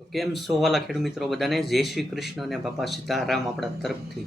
તો કેમ સોવાલા ખેડૂત મિત્રો બધાને? જય શ્રી કૃષ્ણ અને બાપા સીતારામ આપણા તરફથી.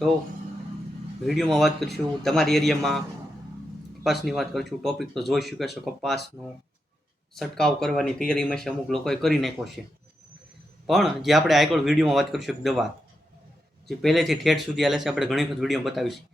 તો વિડીયોમાં વાત કરીશું તમારી એરિયામાં કપાસની વાત કરીશું. ટોપિક તો જોઈ શકે છે કપાસનો છંટકાવ કરવાની તૈયારીમાં છે. અમુક લોકોએ કરી નાખ્યો છે. પણ જે આપણે આગળ વિડીયોમાં વાત કરીશું દવા. જે પહેલેથી ઠેઠ સુધી આલે છે. આપણે ઘણી વખત વીડિયો બતાવીશું.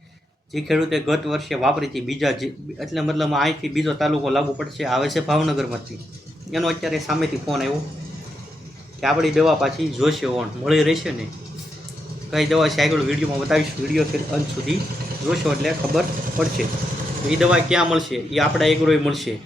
જે ખેડૂતે ગત વર્ષે વાપરી હતી બીજા એટલે મતલબ અહીંથી બીજો તાલુકો લાગુ પડશે. આવે છે ભાવનગરમાંથી. એનો અત્યારે સામેથી ફોન આવ્યો. કે આપણી દવા પાછી જોશે ઓણ, મળી રહેશે ને? કઈ દવા છે આગળ વિડીયોમાં બતાવીશ. વીડિયો છે અંત સુધી જોશો એટલે ખબર પડશે. એ દવા ક્યાં મળશે? એ આપણા એગ્રોએ મળશે.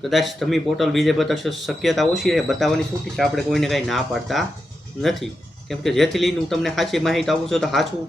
કદાચ તમે પોર્ટલ બીજે બતાવશો, શક્યતા ઓછી છે બતાવવાની છૂટી છે? આપણે કોઈને કાંઈ ના પાડતા નથી. કેમ કે જેથી લઈને હું તમને સાચી માહિતી આપું છું તો સાચું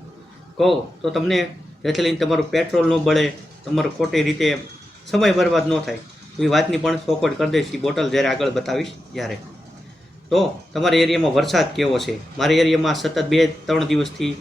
કહો. તો તમને જેથી લઈને તમારું પેટ્રોલ ન બળે, તમારું ખોટી રીતે સમય બરબાદ ન થાય. એ વાતની પણ ચોખવટ કરી દઈશ એ બોટલ જ્યારે આગળ બતાવીશ, ત્યારે. તો તમારા એરિયામાં વરસાદ કેવો છે? મારા એરિયામાં સતત બે, ત્રણ દિવસથી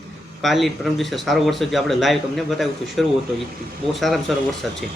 કાલી પરમ દિવસે સારો વરસાદ જે આપણે લાઈવ તમને બતાવ્યું હતું, શરૂ હતો ઈદથી. બહુ સારામાં સારો વરસાદ છે.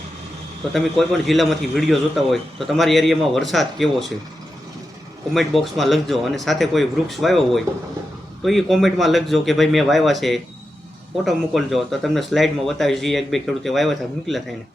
તો તમે કોઈ પણ જિલ્લામાંથી વીડિયો જોતા હોય, તો તમારા એરિયામાં વરસાદ કેવો છે? કોમેન્ટ બોક્સમાં લખજો અને સાથે કોઈ વૃક્ષ વાવ્યો હોય, તો એ કોમેન્ટમાં લખજો કે ભાઈ મેં વાવ્યા છે. ફોટો મોકલજો, તો તમને સ્લાઇડમાં બતાવીશ, જે એક બે ખેડૂતે વાવ્યા છે મોકલ્યા થાય ને.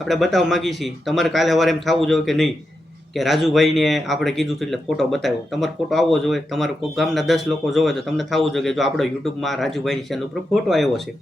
આપણે બતાવવા માગીએ છીએ, તમારે કાલે સવારે એમ થવું જોઈએ કે નહીં? કે રાજુભાઈને આપણે કીધું હતું એટલે ફોટો બતાવ્યો. તમારો ફોટો આવવો જોઈએ. તમારો કોઈ ગામના દસ લોકો જોવે તો તમને થવું જોઈએ કે જો આપણો યુટ્યુબમાં રાજુભાઈની ચેનલ ઉપર ફોટો આવ્યો છે.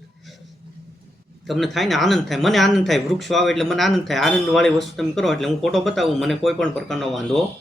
તમને થાય ને આનંદ થાય. મને આનંદ થાય. વૃક્ષ વાવે એટલે મને આનંદ થાય. આનંદવાળી વસ્તુ તમે કરો એટલે હું ફોટો બતાવું. મને કોઈ પણ પ્રકારનો વાંધો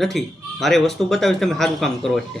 નથી. મારે વસ્તુ બતાવીશ, તમે સારું કામ કરો એટલે.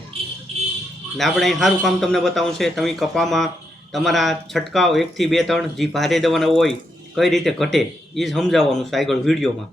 ને આપણે અહીં સારું કામ તમને બતાવું છે. તમે કપામાં તમારા છંટકાવ એકથી બે ત્રણ જે ભારે દવાના હોય કઈ રીતે ઘટે એ જ સમજાવવાનું છે આગળ વિડીયોમાં.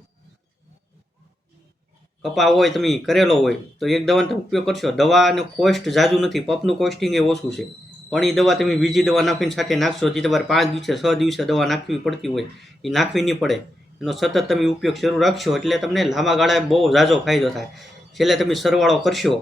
કપા હોય, તમે કરેલો હોય, તો એક દવાનો તમે ઉપયોગ કરશો. દવાનો કોસ્ટ જાજુ નથી, પપનું કોસ્ટિંગ એ ઓછું છે. પણ એ દવા તમે બીજી દવા નાખીને સાથે નાખશો જે તમારે પાંચ દિવસે, છ દિવસે દવા નાખવી પડતી હોય એ નાખવી નહીં પડે. એનો સતત તમે ઉપયોગ શરૂ રાખશો એટલે તમને લાંબા ગાળાએ બહુ ઝાઝો ફાયદો થાય. છેલ્લે તમે સરવાળો કરશો,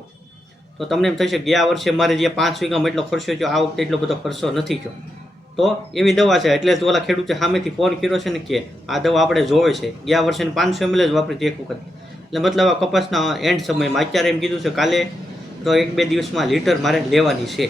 તો તમને એમ થશે ગયા વર્ષે મારે જે પાંચ વીઘામાં એટલો ખર્ચો થયો, આ વખતે એટલો બધો ખર્ચો નથી થયો. તો એવી દવા છે, એટલે જ ઓલા ખેડૂતે સામેથી ફોન કર્યો છે ને કે આ દવા આપણે જોવે છે. ગયા વર્ષે પાંચસો એમએલ જ વાપરી હતી એક વખત. એટલે મતલબ આ કપાસના એન્ડ સમયમાં અત્યારે એમ કીધું છે, કાલે તો એક બે દિવસમાં લીટર મારે લેવાની છે.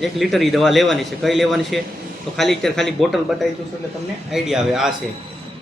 એક લીટર એ દવા લેવાની છે. કઈ લેવાની છે? તો ખાલી અત્યારે ખાલી બોટલ બતાવી દઉં છું એટલે તમને આઈડિયા આવે. આ છે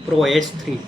પ્રો એસ થ્રી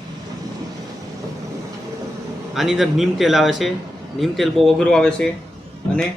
આની અંદર નીમ તેલ આવે છે. નીમ તેલ બહુ અઘરું આવે છે. અને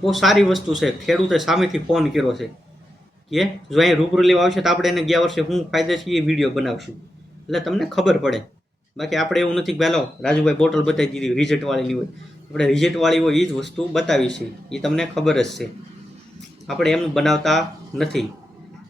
બહુ સારી વસ્તુ છે. ખેડૂતે સામેથી ફોન કર્યો છે. કે જો અહીં રૂબરૂ લેવા આવશે તો આપણે એને ગયા વર્ષે હું ફાયદા છે એ વીડિયો બનાવશું. એટલે તમને ખબર પડે. બાકી આપણે એવું નથી પહેલો રાજુભાઈ બોટલ બતાવી દીધી રિઝલ્ટવાળીની હોય. આપણે રિઝલ્ટવાળી હોય એ જ વસ્તુ બતાવી છે. એ તમને ખબર જ છે. આપણે એમનું બનાવતા નથી.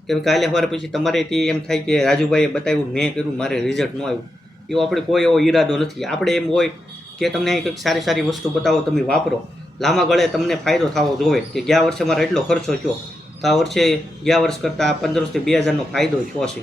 કેમ કાલે સવારે પછી તમારે તે એમ થાય કે રાજુભાઈએ બતાવ્યું, મેં કર્યું, મારે રિઝલ્ટ ન આવ્યું. એવો આપણે કોઈ એવો ઈરાદો નથી. આપણે એમ હોય કે તમને કંઈક સારી સારી વસ્તુ બતાવો, તમે વાપરો. લાંબા ગળે તમને ફાયદો થવો જોવે કે ગયા વર્ષે મારે એટલો ખર્ચો થયો. આ વર્ષે, ગયા વર્ષ કરતાં પંદરસોથી બે હજારનો ફાયદો છો છે.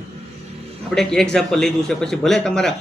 આપણે એક એક્ઝામ્પલ લીધું છે, પછી ભલે તમારા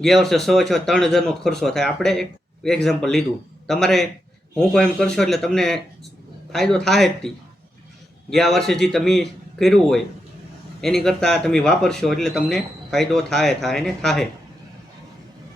ગયા વર્ષે સો છ, ત્રણ હજારનો ખર્ચો થાય, આપણે એક એક્ઝામ્પલ લીધું. તમારે, હું કોઈ એમ કરશો એટલે તમને ફાયદો થાય જ ગયા વર્ષે જે તમે કર્યું હોય, એની કરતાં તમે વાપરશો એટલે તમને ફાયદો થાય થાય ને થાય.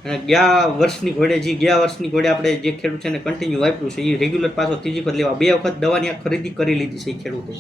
અને ગયા વર્ષની ઘોડે જે ગયા વર્ષની ઘોડે આપણે જે ખેડૂત છે એને કન્ટિન્યુ વાપર્યું છે, એ રેગ્યુલર પાછો ત્રીજી વખત લેવા. બે વખત દવાની ખરીદી કરી લીધી છે એ ખેડૂતે.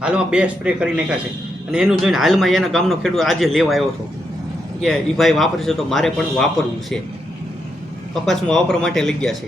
હાલમાં બે સ્પ્રે કરી નાખ્યા છે. અને એનું જોઈને હાલમાં એના ગામનો ખેડૂત આજે લેવા આવ્યો હતો. કે એ ભાઈ વાપરે છે તો મારે પણ વાપરવું છે. કપાસમાં વાપરવા માટે લઈ ગયા છે.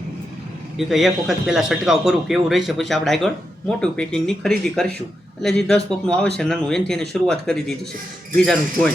એ કે એક વખત પહેલાં છંટકાવ કરું કેવું રહેશે પછી આપણે આગળ મોટું પેકિંગની ખરીદી કરીશું. એટલે જે દસ પપનું આવે છે નાનું, એનથી એને શરૂઆત કરી દીધી છે. બીજાનું જોઈન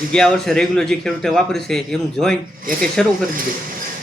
જે ગયા વર્ષે રેગ્યુલર જે ખેડૂતે વાપરે છે, એનું જોઈન એ શરૂ કરી દીધું.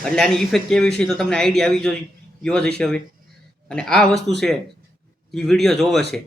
એટલે આની ઇફેક્ટ કેવી છે, તો તમને આઈડિયા આવી જોઈએ એવો જ હશે હવે. અને આ વસ્તુ છે એ વીડિયો જોવે છે.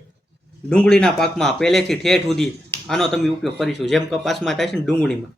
ડુંગળીના પાકમાં પહેલેથી ઠેઠ સુધી આનો તમે ઉપયોગ કરીશું. જેમ કપાસમાં થાય છે ને ડુંગળીમાં.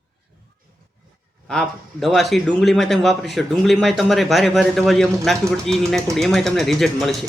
આ દવા છે ડુંગળીમાં તમે વાપરીશો ડુંગળીમાં તમારે ભારે ભારે દવા જે અમુક નાખવી પડતી એની નાખવું એમાંય તમને રિઝલ્ટ મળશે.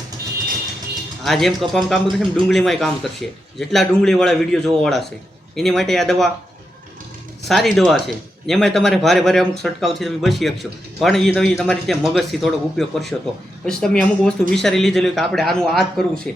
આ જેમ કપામાં કામ કરશે એમ ડુંગળીમાંય કામ કરશે. જેટલા ડુંગળીવાળા વીડિયો જોવાવાળા છે, એની માટે આ દવા સારી દવા છે. એમાં તમારે ભારે ભારે અમુક છંટકાવથી તમે બચી શકશો. પણ એ તમે તમારી ત્યાં મગજથી થોડોક ઉપયોગ કરશો તો. પછી તમે અમુક વસ્તુ વિચારી લીધેલી કે આપણે આનું આ જ કરવું છે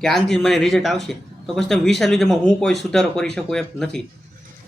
કે આનાથી મને રિઝલ્ટ આવશે, તો પછી તમે વિચારી લીધેમાં હું કોઈ સુધારો કરી શકું એમ નથી.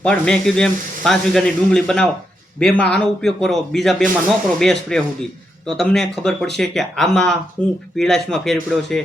પણ મેં કીધું એમ, પાંચ વીઘાની ડુંગળી બનાવો, બેમાં આનો ઉપયોગ કરો, બીજા બેમાં ન કરો, બે સ્પ્રે સુધી. તો તમને ખબર પડશે કે આમાં હું પીળાશમાં ફેર પડ્યો છે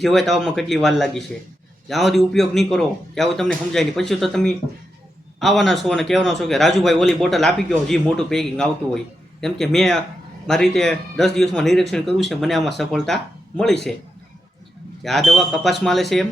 જીવાય થવામાં કેટલી વાર લાગી છે. જ્યાં સુધી ઉપયોગ નહીં કરો, ત્યાં તમને સમજાય નહીં. પછી તો તમે આવવાના છો અને કહેવાના છો કે રાજુભાઈ ઓલી બોટલ આપી ગયો, હજી મોટું પેકિંગ આવતું હોય. કેમ કે મેં મારી રીતે દસ દિવસમાં નિરીક્ષણ કર્યું છે, મને આમાં સફળતા મળી છે. કે આ દવા કપાસમાં લે છે એમ.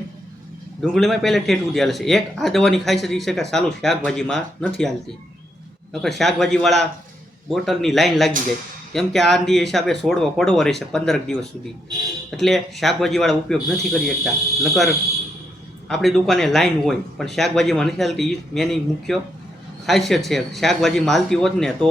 ડુંગળીમાં પહેલે ઠેઠ દે છે. એક, આ દવાની ખાઈ છે કે સાલું શાકભાજીમાં નથી હાલતી. નકર શાકભાજીવાળા બોટલની લાઈન લાગી જાય. કેમ કે આની હિસાબે છોડવો પડવો રહેશે પંદરક દિવસ સુધી. એટલે શાકભાજીવાળા ઉપયોગ નથી કરી શકતા. નકર આપણી દુકાને લાઈન હોય, પણ શાકભાજીમાં નથી હાલતી. એ મેની મુખ્ય ખાસિયત છે શાકભાજીમાં માલતી હોત ને તો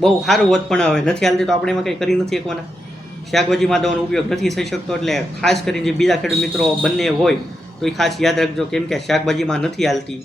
બહુ સારું હોત, પણ હવે નથી હાલતી તો આપણે એમાં કંઈ કરી નથી શકવાના. શાકભાજીમાં દવાનો ઉપયોગ નથી થઈ શકતો, એટલે ખાસ કરીને જે બીજા ખેડૂત મિત્રો બંને હોય, તો એ ખાસ યાદ રાખજો કેમ કે શાકભાજીમાં નથી હાલતી.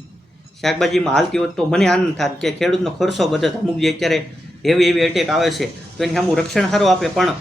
શાકભાજીમાં હાલતી હોત તો મને આનંદ થાય કે ખેડૂતનો ખર્ચો બધે અમુક જે અત્યારે એવી એવી અટેક આવે છે, તો એની સામું રક્ષણ સારું આપે, પણ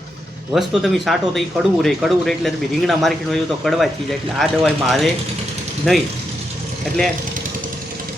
વસ્તુ તમે છાંટો તો એ કડવું રહે કડવું રહે એટલે તમે રીંગણા માર્કેટમાં જોયું તો કડવા થઈ જાય, એટલે આ દવાઈમાં હાલે નહીં. એટલે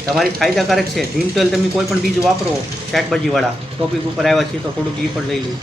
તમારી ફાયદાકારક છે. ધીમ તેલ તમે કોઈ પણ બીજ વાપરો શાકભાજીવાળા ટોપિક ઉપર આવ્યા છીએ તો થોડુંક એ પણ લઈ લઈએ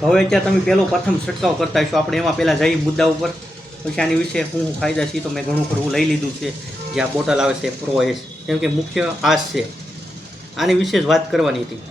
હવે અત્યારે તમે પહેલો પ્રથમ છંટકાવ કરતા હશો. આપણે એમાં પહેલાં જઈ મુદ્દા ઉપર. પછી આની વિશે શું ફાયદા છે તો મેં ઘણું ખરું લઈ લીધું છે. જે આ બોટલ આવે છે પ્રો એસ કેમ કે મુખ્ય આશ છે. આની વિશે જ વાત કરવાની હતી.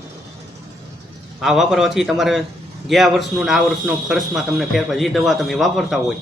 આ વાપરવાથી તમારે ગયા વર્ષનું આ વર્ષનો ખર્ચમાં તમને ફેરફાર જે દવા તમે વાપરતા હોય,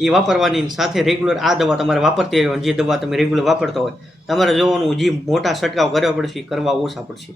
એ વાપરવાની સાથે રેગ્યુલર આ દવા તમારે વાપરતી હોય જે દવા તમે રેગ્યુલર વાપરતા હોય, તમારે જોવાનું જે મોટા છંટકાવ કરવા પડશે કરવા ઓછા પડશે.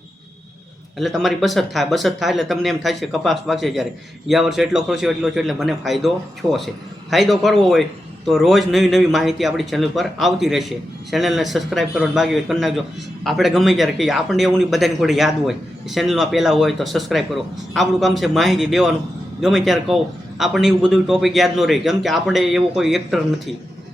એટલે તમારી બચત થાય બચત થાય એટલે તમને એમ થાય છે કપાસ પાકશે જ્યારે. ગયા વર્ષે એટલો ખર્ચ્યો એટલો છે એટલે મને ફાયદો છો છે ફાયદો કરવો હોય તો રોજ નવી નવી માહિતી આપણી ચેનલ પર આવતી રહેશે. ચેનલને સબસ્ક્રાઈબ કરવાનું બાકી હોય કરી નાખજો. આપણે ગમે ત્યારે કહીએ, આપણને એવું નહીં બધાને થોડી યાદ હોય ચેનલમાં પહેલાં હોય તો સબસ્ક્રાઈબ કરો. આપણું કામ છે માહિતી દેવાનું. ગમે ત્યારે કહો, આપણને એવું બધું ટોપિક યાદ ન રહે, કેમ કે આપણે એવો કોઈ એક્ટર નથી.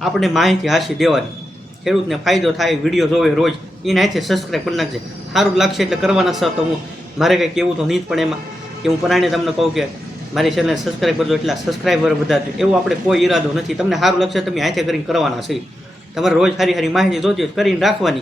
આપણે માહિતી હાસી દેવાની. ખેડૂતને ફાયદો થાય, વીડિયો જોવે રોજ, એને હાથે સબસ્ક્રાઈબ કરી નાખજે. સારું લાગશે એટલે કરવાના સર તો હું, મારે કંઈ કહેવું તો નહીં જ પણ એમાં. કે હું પરાણે તમને કહું કે મારી ચેનલને સબસ્ક્રાઈબ કરજો એટલા સબસ્ક્રાઈબર બધા એવું આપણે કોઈ ઈરાદો નથી. તમને સારું લાગશે તમે હાથે કરીને કરવાના છે. તમારે રોજ સારી સારી માહિતી હોય કરીને રાખવાની.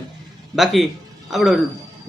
બાકી આપણો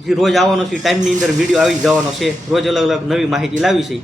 જે રોજ આવવાનો છે ટાઈમની અંદર વીડિયો આવી જવાનો છે. રોજ અલગ અલગ નવી માહિતી લાવી છે.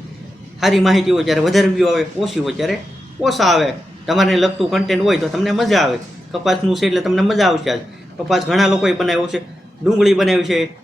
સારી માહિતી હોય ત્યારે વધારે વ્યૂ આવે, ઓછી હોય ત્યારે ઓછા આવે. તમારે લગતું કન્ટેન્ટ હોય તો તમને મજા આવે. કપાસનું છે એટલે તમને મજા આવશે આજ. કપાસ ઘણા લોકોએ બનાવ્યો છે. ડુંગળી બનાવી છે.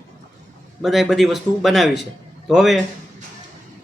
બધાએ બધી વસ્તુ બનાવી છે. તો હવે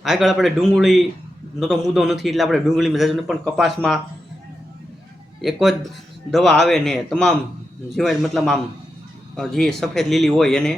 આગળ આપણે ડુંગળીનો તો મુદ્દો નથી, એટલે આપણે ડુંગળીમાં નહીં પણ કપાસમાં એક જ દવા આવે ને તમામ જીવાત મતલબ આમ જે સફેદ લીલી હોય એને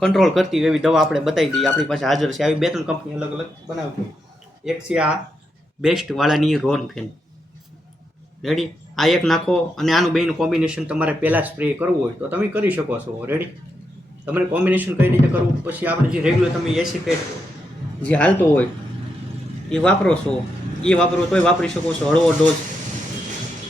કંટ્રોલ કરતી એવી દવા આપણે બતાવી દઈએ. આપણી પાસે હાજર છે. આવી બે ત્રણ કંપની અલગ અલગ બનાવતી એક છે આ બેસ્ટ વાળાની રોન ફેન રેડી આ એક નાખો અને આનું બેનું કોમ્બિનેશન તમારે પહેલાં સ્પ્રે કરવું હોય તો તમે કરી શકો છો. રેડી તમારે કોમ્બિનેશન કઈ રીતે કરવું? પછી આપણે જે રેગ્યુલર તમે એસી પેટ જે હાલતો હોય, એ વાપરો છો. એ વાપરો તોય વાપરી શકો છો, હળવો ડોઝ.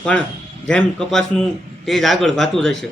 પણ જેમ કપાસનું તેજ આગળ વાતું જશે,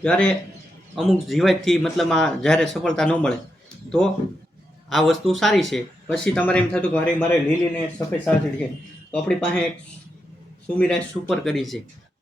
ત્યારે અમુક જીવાતથી મતલબમાં જ્યારે સફળતા ન મળે, તો આ વસ્તુ સારી છે. પછી તમારે એમ થતું કે મારે મારે લીલીને સફેદ સાચડી છે. તો આપણી પાસે એક સુમિરાજ સુપર કરી છે.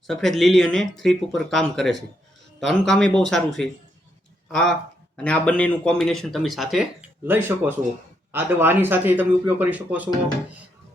સફેદ લીલી અને થ્રીપ ઉપર કામ કરે છે. તો આનું કામ એ બહુ સારું છે. આ અને આ બંનેનું કોમ્બિનેશન તમે સાથે લઈ શકો છો. આ દવા આની સાથે તમે ઉપયોગ કરી શકો છો.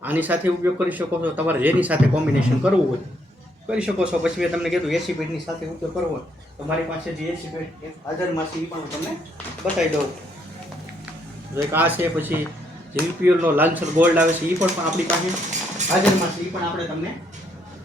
આની સાથે ઉપયોગ કરી શકો છો. તમારે જેની સાથે કોમ્બિનેશન કરવું હોય, કરી શકો છો. પછી મેં તમને કીધું એસી પેડની સાથે ઉપયોગ કરવો હોય, તો મારી પાસે જે એસી પેડ હાજરમાં એ પણ હું તમને બતાવી દઉં. જો એક આ છે, પછી જે વીપીએલનો લાન્સર ગોલ્ડ આવે છે એ પણ આપણી પાસે હાજરમાં છે એ પણ આપણે તમને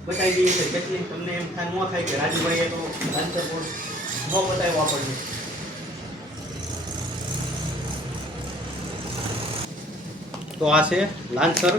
બતાવી દઈએ છીએ. જેથી તમને એમ થાય, ન થાય કે રાજુભાઈએ તો લાન્સર ગોલ્ડ ન બતાવ્યો આપણને. તો આ છે લાન્સર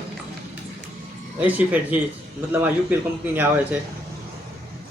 એસી ફેટ જે મતલબ આ યુપીએલ કંપનીની આવે છે.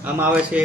આમાં આવે છે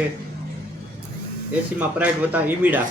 એસીમાં પ્રાઇડ વત્તા ઇમિડા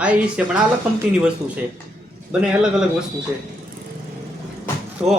આ એ છે, પણ આ અલગ કંપનીની વસ્તુ છે. બંને અલગ અલગ વસ્તુ છે. તો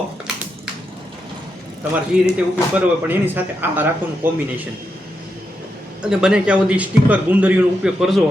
તમારે જે રીતે ઉપયોગ કરવો હોય, પણ એની સાથે આ રાખવાનું કોમ્બિનેશન અને બને ત્યાં સુધી સ્ટીકર ગુંદરીઓનો ઉપયોગ કરજો.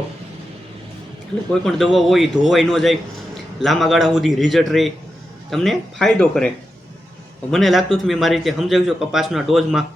એટલે કોઈ પણ દવા હોય, ધોવાઈ ન જાય, લાંબા ગાળા સુધી રિઝલ્ટ રહે. તમને ફાયદો કરે. મને લાગતું હતું મેં મારી રીતે સમજાવ્યું છે કપાસના ડોઝમાં.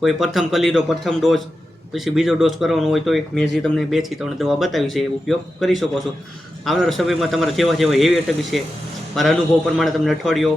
કોઈ પ્રથમ કલીરો લીધો, પ્રથમ ડોઝ, પછી બીજો ડોઝ કરવાનો હોય તો મેં જે તમને બેથી ત્રણ દવા બતાવી છે એ ઉપયોગ કરી શકો છો. આવનારા સમયમાં તમારા જેવા જેવા હેવી અટક છે મારા અનુભવ પ્રમાણે તમને અઠવાડિયો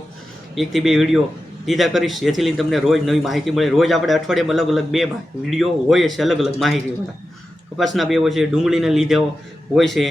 એકથી બે વીડિયો દીધા કરીશ, જેથી લઈને તમને રોજ નવી માહિતી મળે. રોજ આપણે અઠવાડિયામાં અલગ અલગ બે વીડિયો હોય છે, અલગ અલગ માહિતીવાળા કપાસના બે હોય છે, ડુંગળીને લીધે હોય છે,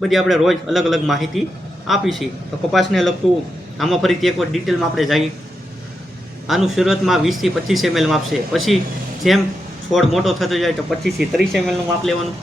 બધી આપણે રોજ અલગ અલગ માહિતી આપી છીએ તો કપાસને લગતું આમાં ફરીથી એકવાર ડિટેલમાં આપણે જાગી. આનું શરૂઆતમાં વીસથી પચીસ એમએલ માપશે પછી જેમ છોડ મોટો થતો જાય તો પચીસથી ત્રીસ એમએલનું માપ લેવાનું.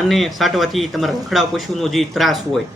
અને સાટવાથી તમારા રખડાવ પશુનો જે ત્રાસ હોય,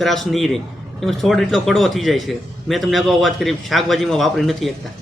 ત્રાસ નહીં રહે. એમાં છોડ એટલો કડવો થઈ જાય છે. મેં તમને અગાઉ વાત કરી, શાકભાજીમાં વાપરી નથી શકતા.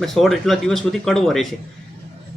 મેં છોડ એટલા દિવસ સુધી કડવો રહેશે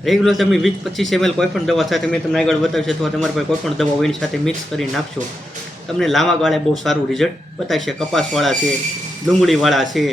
રેગ્યુલર તમે વીસ પચીસ એમએલ કોઈ પણ દવા સાથે, મેં તમને આગળ બતાવ્યું છે, અથવા તમારી પાસે કોઈ પણ દવા હોય એની સાથે મિક્સ કરી નાખશો તમને લાંબા ગાળે બહુ સારું રિઝલ્ટ બતાવશે. કપાસવાળા છે, ડુંગળીવાળા છે.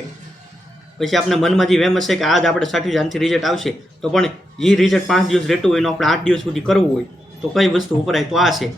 પછી આપણા મનમાં જે વેમ હશે કે આજ આપણે સાઠી જાનથી રિઝલ્ટ આવશે, તો પણ એ રિઝલ્ટ પાંચ દિવસ રહેતું હોય એનો આપણે આઠ દિવસ સુધી કરવું હોય, તો કઈ વસ્તુ વપરાય તો આ છે.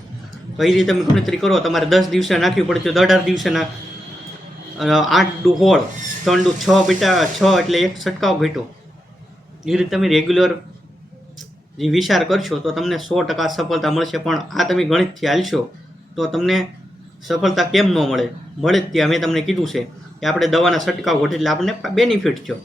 તો એ રીતે તમે ગણતરી કરો, તમારે દસ દિવસે નાખવી પડે તો અઢાર દિવસે આઠ ડુ હોળ, ત્રણ ડુ છ બેટા, છ એટલે એક છટકાવ ભેટો. એ રીતે તમે રેગ્યુલર જે વિચાર કરશો તો તમને સો ટકા સફળતા મળશે, પણ આ તમે ગણિતથી હાલશો તો તમને સફળતા કેમ ન મળે? મળે જ ત્યાં મેં તમને કીધું છે કે આપણે દવાના છંટકાવ ઘટે એટલે આપણને બેનિફિટ છો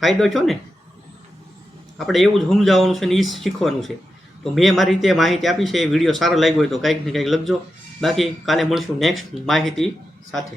ફાયદો છો ને? આપણે એવું જ સમજાવવાનું છે ને એ શીખવાનું છે. તો મેં મારી રીતે માહિતી આપી છે, એ વીડિયો સારો લાગ્યો હોય તો કંઈક ને કંઈક લખજો. બાકી કાલે મળશું નેક્સ્ટ માહિતી સાથે.